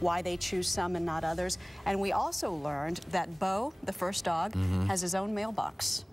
why they choose some and not others. And we also learned that Bo, the first dog, mm -hmm. has his own mailbox.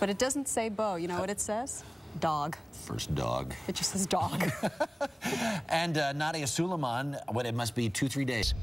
But it doesn't say Bo. You know what it says? Dog. First dog. It just says dog. and uh, Nadya Suleman, what it must be two, three days.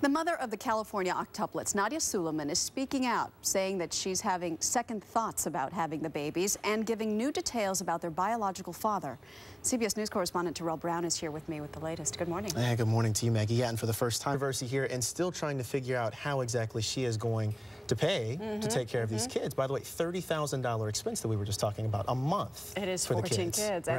The mother of the California octuplets, Nadya Suleman, is speaking out, saying that she's having second thoughts about having the babies and giving new details about their biological father. CBS News correspondent Terrell Brown is here with me with the latest. Good morning. Hey, good morning to you, Maggie. Yeah, and for the first time, controversy here and still trying to figure out how exactly she is going to pay mm -hmm, to take care of mm -hmm. these mm-hmm. kids. By the way, $30,000 expense that we were just talking about a month. It is for 14 kids. kids. And,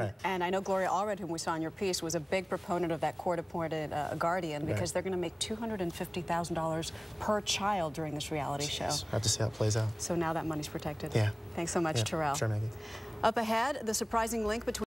right. and, I know Gloria Allred, whom we saw in your piece, was a big proponent of that court-appointed uh, guardian because right. they're going to make $250,000 per child during this reality Jeez. show. I have to see how it plays